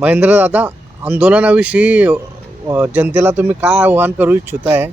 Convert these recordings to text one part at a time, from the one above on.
महेंद्र दादा आंदोलनाविषयी जनतेला तुम्ही काय आव्हान करू इच्छिताय?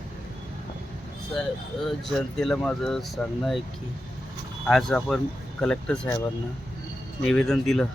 साहेब जनतेला माझं सांगणं आहे की आज आपण कलेक्टर साहेबांना निवेदन दिलं.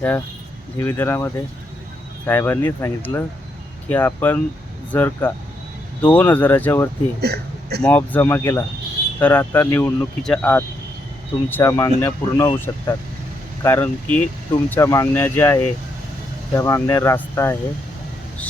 त्या निवेदनामध्ये साहेबांनी सांगितलं की आपण जर का दोन हजाराच्या वरती मॉब जमा केला तर आता निवडणुकीच्या आत तुमच्या मागण्या पूर्ण होऊ शकतात. कारण की तुमच्या मागण्या ज्या आहे त्या मागण्या रास्त आहे.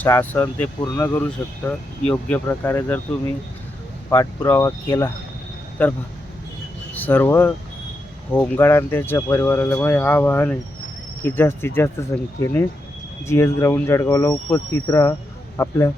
शासन ते पूर्ण करू शकतं. योग्य प्रकारे जर तुम्ही पाठपुरावा केला तर सर्व होमगार्ड आणि त्यांच्या परिवाराला माझे आवाहन आहे की जास्तीत जास्त संख्येने जी एस ग्राउंड जळगावला उपस्थित राहा. आपल्या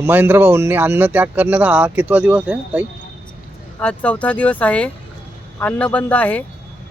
महेंद्र भाऊंनी अन्न त्याग करण्याचा हा कितवा दिवस आहे ताई? आज चौथा दिवस आहे. अन्न बंद आहे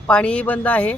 पाणीही बंद आहे.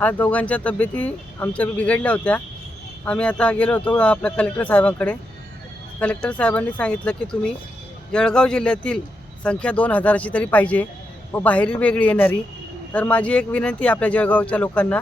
आज दोघांच्या तब्येती आमच्या बिघडल्या होत्या. आम्ही आता गेलो होतो आपल्या कलेक्टर साहेबांकडे. कलेक्टर साहेबांनी सांगितलं की तुम्ही जळगाव जिल्ह्यातील संख्या दोन हजाराची तरी पाहिजे व बाहेरील वेगळी येणारी. तर माझी एक विनंती आहे आपल्या जळगावच्या लोकांना.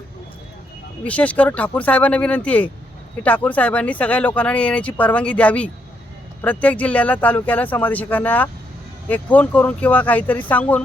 विशेष करून ठाकूर साहेबांना विनंती आहे की ठाकूर साहेबांनी सगळ्या लोकांना येण्याची परवानगी द्यावी. प्रत्येक जिल्ह्याला तालुक्याला समादेशकांना एक फोन करून किंवा काहीतरी सांगून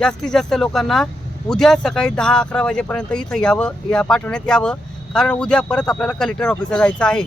जास्तीत जास्त लोकांना उद्या सकाळी दहा अकरा वाजेपर्यंत इथं यावं या पाठवण्यात यावं. कारण उद्या परत आपल्याला कलेक्टर ऑफिसला जायचं आहे.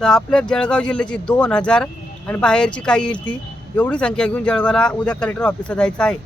तर आपल्या जळगाव जिल्ह्याची दोन हजार आणि बाहेरची काही येईल ती एवढी संख्या घेऊन जळगावला उद्या कलेक्टर ऑफिसला जायचं आहे.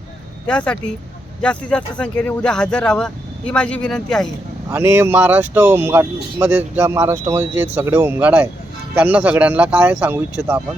त्यासाठी जास्तीत जास्त संख्येने उद्या हजर राहावं ही माझी विनंती आहे. आणि महाराष्ट्र होमगार्डमध्ये ज्या महाराष्ट्रामध्ये जे सगळे होमगार्ड आहे त्यांना सगळ्यांना काय सांगू इच्छिता आपण?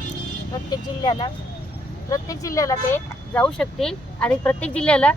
प्रत्येक जिल्ह्याला प्रत्येक जिल्ह्याला ते जाऊ शकतील आणि प्रत्येक जिल्ह्याला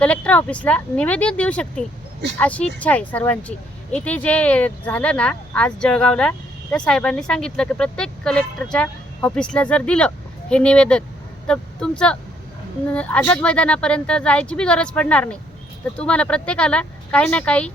कलेक्टर ऑफिसला निवेदन देऊ शकतील अशी इच्छा आहे सर्वांची. इथे जे झालं ना आज जळगावला त्या साहेबांनी सांगितलं की प्रत्येक कलेक्टरच्या ऑफिसला जर दिलं हे निवेदन तर तुमचं आझाद मैदानापर्यंत जायची बी गरज पडणार नाही. तर तुम्हाला प्रत्येकाला काही ना काही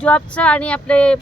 जॉबचं आणि आपले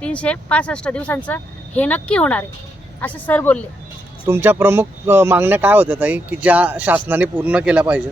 तीनशे पासष्ट दिवसांचं हे नक्की होणार आहे. असं सर बोलले. तुमच्या प्रमुख अ, मागण्या काय होत्या ताई की ज्या शासनाने पूर्ण केल्या पाहिजे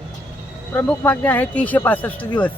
प्रमुख मागणी आहे तीनशे पासष्ट दिवस.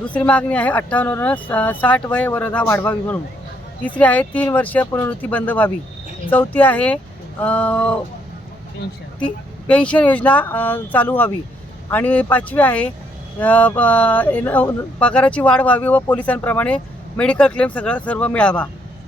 दुसरी मागणी आहे अठ्ठावन्न सा- साठ वय वरदा वाढवावी म्हणून. तिसरी आहे तीन वर्ष पुनर्वृत्ती बंद व्हावी. चौथी आहे अं, ती पेन्शन योजना अं, चालू व्हावी. आणि पाचवी आहे अं, प- एन पगाराची वाढ व्हावी व पोलिसांप्रमाणे मेडिकल क्लेम सगळं सर्व मिळावा.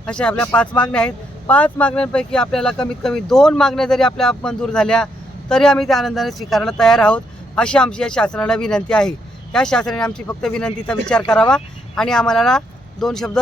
अशा आपल्या पाच मागण्या आहेत. पाच मागण्यांपैकी आपल्याला कमीत कमी दोन मागण्या जरी आपल्या मंजूर झाल्या तरी आम्ही त्या आनंदाने स्वीकारायला तयार आहोत अशी आमची या शासनाला विनंती आहे. त्या शासनाने आमची फक्त विनंतीचा विचार करावा आणि आम्हाला दोन शब्द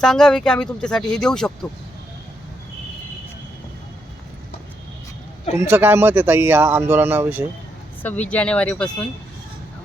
सांगावे की आम्ही तुमच्यासाठी हे देऊ शकतो. तुमचं काय मत आहे ताई या आंदोलनाविषयी? सव्वीस जानेवारीपासून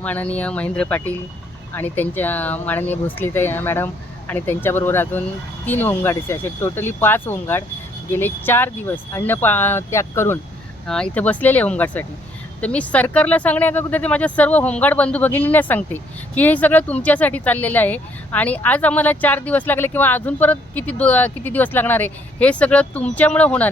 माननीय महेंद्र पाटील आणि त्यांच्या माननीय भोसले ताई मॅडम आणि त्यांच्याबरोबर अजून तीन होमगार्डचे असे टोटली पाच होमगार्ड गेले चार दिवस अन्न पा त्याग करून इथं इथे बसलेले होमगार्डसाठी. तर मी सरकारला सांगण्याअगोदर ते माझ्या सर्व होमगार्ड बंधू भगिनींना सांगते की हे सगळं तुमच्यासाठी चाललेलं आहे आणि आज आम्हाला चार दिवस लागले किंवा अजून परत किती दो किती दिवस लागणार आहे हे सगळं तुमच्यामुळं होणार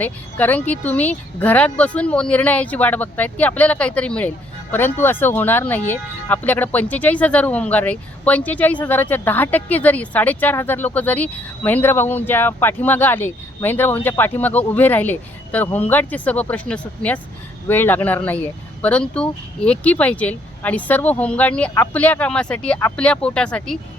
आहे. कारण की तुम्ही घरात बसून निर्णयाची वाट बघतायत की आपल्याला काहीतरी मिळेल. परंतु असं होणार नाही आहे आपल्याकडे पंचेचाळीस हजार होमगार आहे. पंचेचाळीस हजाराच्या दहा टक्के जरी साडेचार हजार लोक जरी महेंद्रभाऊंच्या पाठीमागं आले महेंद्रभाऊंच्या पाठीमागं उभे राहिले तर होमगार्डचे सर्व प्रश्न सुटण्यास वेळ लागणार नाही आहे परंतु एकी पाहिजे आणि सर्व होमगार्डनी आपल्या कामासाठी आपल्या पोटासाठी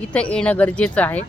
इथं येणं गरजेचं आहे.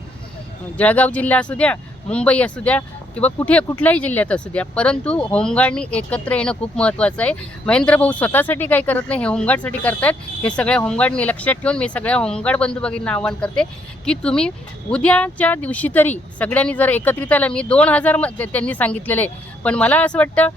जळगाव जिल्हा असू द्या मुंबई असू द्या किंवा कुठे कुठल्याही जिल्ह्यात असू द्या. परंतु होमगार्डनी एकत्र येणं खूप महत्त्वाचं आहे. महेंद्र भाऊ स्वतःसाठी काही करत नाही हे होमगार्डसाठी करतात हे सगळ्या होमगार्डनी लक्षात ठेवून मी सगळ्या होमगार्ड बंधू भगिनींना आवाहन करते की तुम्ही उद्याच्या दिवशी तरी सगळ्यांनी जर एकत्रित आलं मी दोन हजार म- त्यांनी सांगितलेलं. आहे पण मला असं वाटतं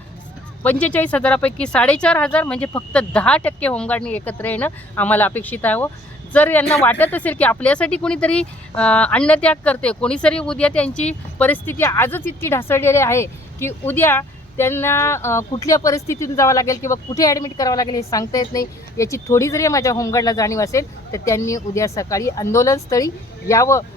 पंचेचाळीस हजारापैकी साडेचार हजार म्हणजे फक्त दहा टक्के होमगार्डनी एकत्र येणं आम्हाला अपेक्षित आहे. जर यांना वाटत असेल की आपल्यासाठी कुणीतरी अन्नत्याग करते कोणी तरी उद्या त्यांची परिस्थिती आजच इतकी ढासळलेली आहे की उद्या त्यांना कुठल्या परिस्थितीतून जावं लागेल किंवा कुठे ॲडमिट करावं लागेल हे सांगता येत नाही. याची थोडी जरी माझ्या होमगार्डला जाणीव असेल तर त्यांनी उद्या सकाळी आंदोलनस्थळी यावं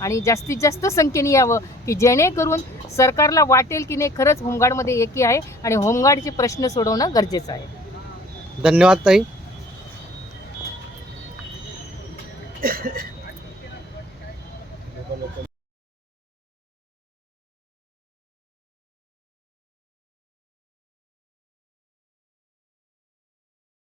आणि जास्तीत जास्त संख्येने यावं की जेणेकरून सरकारला वाटेल की नाही खरंच होमगार्डमध्ये एकी आहे आणि होमगार्डचे प्रश्न सोडवणं गरजेचं आहे. धन्यवाद ताई.